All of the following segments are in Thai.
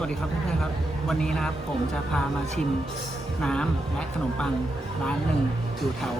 วัสดีครับเพื่อนๆครับ วันนี้นะครับผมจะพามาชิมน้ำและขนมปังร้านหนึ่งอยู่แถว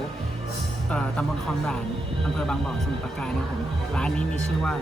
ตำบลคลองด่านอำเภอบางบ่อสมุทรปราการนะครับผมร้านนี้มีชื่อว่า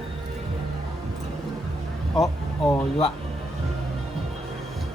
โอโอยัว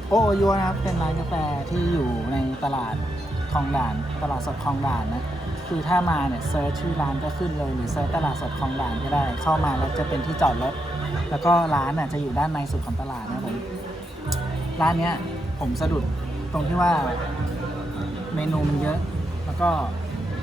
โอโอยัวนะครับเป็นร้านกาแฟที่อยู่ในตลาดคลองด่าน ตลาดสดคลองด่านนะคือถ้ามาเนี่ยเซิร์ชชื่อร้านก็ขึ้นเลยหรือเซิร์ชตลาดสดคลองด่านก็ได้ เข้ามาแล้วจะเป็นที่จอดรถแล้วก็ร้านน่ะจะอยู่ด้านในสุดของตลาดนะครับผม ร้านเนี้ยผมสะดุดตรงที่ว่าเมนูมันเยอะ แล้วก็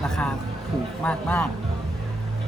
ราคาถูกมากมาก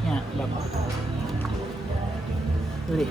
เนี่ยแบบดูดิ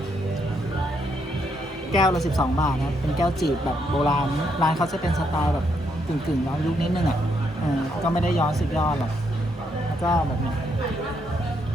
แก้วละ12 บาทนะครับ เป็นแก้วจีบแบบโบราณ ร้านเขาจะเป็นสไตล์แบบกึ่งกึ่งๆย้อนยุคนิดนึงอะเออก็ไม่ได้ย้อนสุดยอดหรอก แล้วก็แบบเนี้ย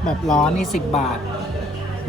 แบบร้อนนี่ 10 บาท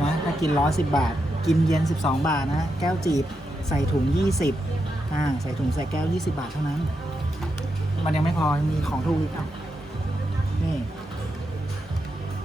นะ ถ้ากินร้อน 10 บาท กินเย็น 12 บาทนะ แก้วจีบ ใส่ถุง 20อ่าใส่ถุงใส่แก้ว 20 บาทเท่านั้น มันยังไม่พอยังมีของถูกอีกอะนี่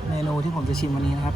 เมนูที่ผมจะชิมวันนี้นะครับ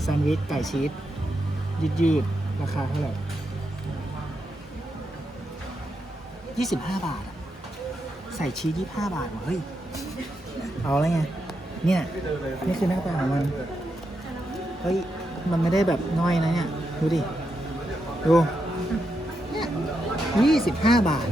แซนด์วิชไก่ชีสยืดยืดๆราคาเท่าไหร่25บาทอะใส่ชีส25บาทว่ะเฮ้ย เอาอะไรไง เนี่ย นี่คือหน้าตาของมัน เฮ้ย มันไม่ได้แบบน้อยนะเนี่ย ดูดิ ดูยี่สิบห้าบาท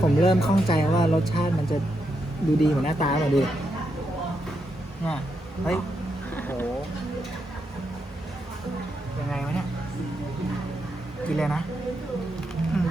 ผมเริ่มข้องใจว่ารสชาติมันจะดูดีเหมือนหน้าตาหน่อดิเนี่ยเฮ้ยโหยังไงวะเนี่ย กินเลยนะอืม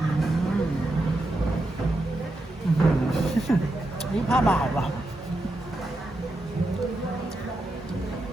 อื้อหือยี่สิบห้าบาทว่ะ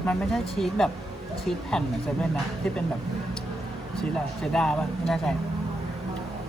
มันไม่ใช่ชีสแบบชีสแผ่นเหมือนเซเว่นนะ ที่เป็นแบบ ชีสอะไรเชดดาร์ป่ะไม่แน่ใจ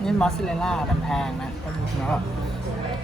นี่มอสซาเรลล่ามันแพงนะก็จริงๆแล้วแบบ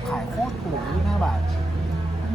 ขายโคตรถูกยี่ห้าบาท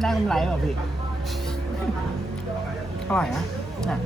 ได้กำไรแบบพี่อร่อยนะนี่ย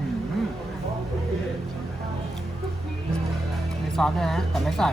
อืมมีซอสด้วยนะ แต่ไม่ใส่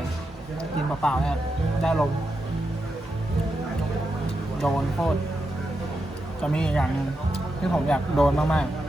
กินเปล่าๆเนี่ยได้ลม โดนโคตรจะมีอย่างนึงที่ผมอยากโดนมากๆ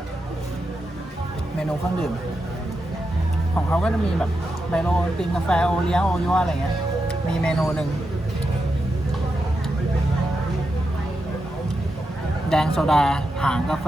เมนูเครื่องดื่ม ของเขาก็จะมีแบบไมโลตินกาแฟโอเลี้ยงโอยัวอะไรเงี้ย มีเมนูหนึ่ง แดงโซดาหางกาแฟ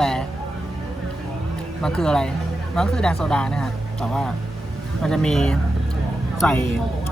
มันคืออะไร มันคือแดงโซดานี่ยฮะแต่ว่ามันจะมีใส่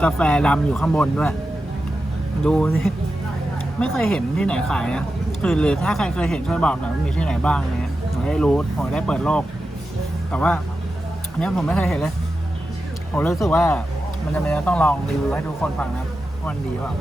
กาแฟดำอยู่ข้างบนด้วย ดูสิ ไม่เคยเห็นที่ไหนขายนะ คือหรือถ้าใครเคยเห็นช่วยบอกหน่อยว่ามีที่ไหนบ้างเงี้ยผมได้รู้ผมได้เปิดโลก แต่ว่าอันนี้ผมไม่เคยเห็นเลย ผมรู้สึกว่ามันจะเป็นต้องลองรีวิวให้ทุกคนฟังนะวันดีเปล่า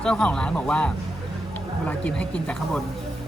เจ้าของร้านบอกว่า เวลากินให้กินจากข้างบน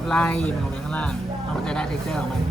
ไล่มันลงไปข้างล่าง มันจะได้เท็กเจอร์ของมัน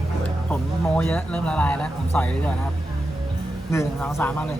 ผมโมเยอะเริ่มละลายแล้ว ผมใสอยเลยเดี๋ยวนะครับหนึ่งสองสามมาเลย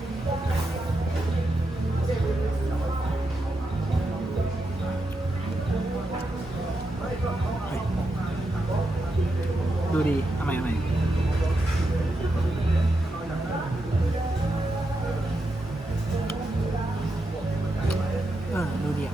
ดูดีทำไมทำไม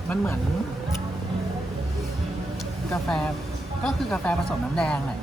มันเหมือน กาแฟ ก็คือกาแฟผสมน้ำแดงแหละ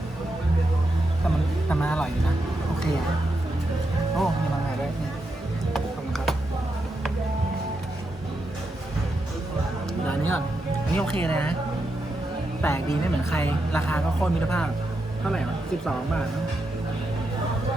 แต่มันแต่มันอร่อยอยู่นะ โอเคอะโอ้มีมังงะด้วยนี่ขอบคุณครับเดี๋ยวอันนี้ก่อนอันนี้โอเคเลยนะ แปลกดีไม่เหมือนใคร ราคาก็โคตรมิตรภาพ เท่าไหร่วะสิบสองบาทเนอะ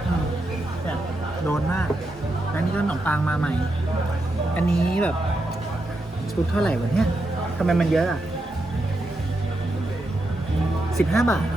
อืมเนี่ยโดนมาก แล้วนี่ก็ขนมปังมาใหม่ อันนี้แบบ ชุดเท่าไหร่วะเนี่ยทำไมมันเยอะอะสิบห้าบาท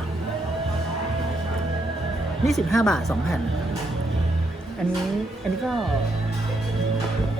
นี่สิบห้าบาทสองแผ่น อันนี้ อันนี้ก็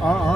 อ๋ออ๋อ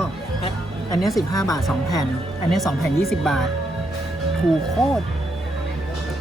อันนี้สิบห้าบาทสองแผ่น อันนี้สองแผ่นยี่สิบบาท ถูกโคตร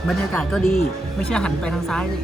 บรรยากาศก็ดี ไม่เชื่อหันไปทางซ้ายสิ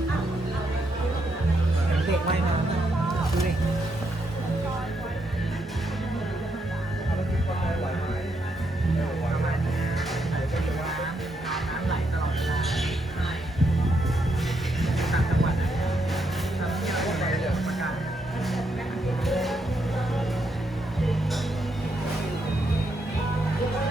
เด็กว่ายน้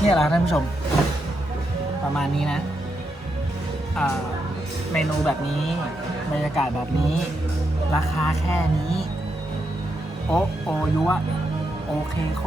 เนี่ยแหละท่านผู้ชม ประมาณนี้นะเมนูแบบนี้บรรยากาศแบบนี้ ราคาแค่นี้ โอโอยุวะโอเคโค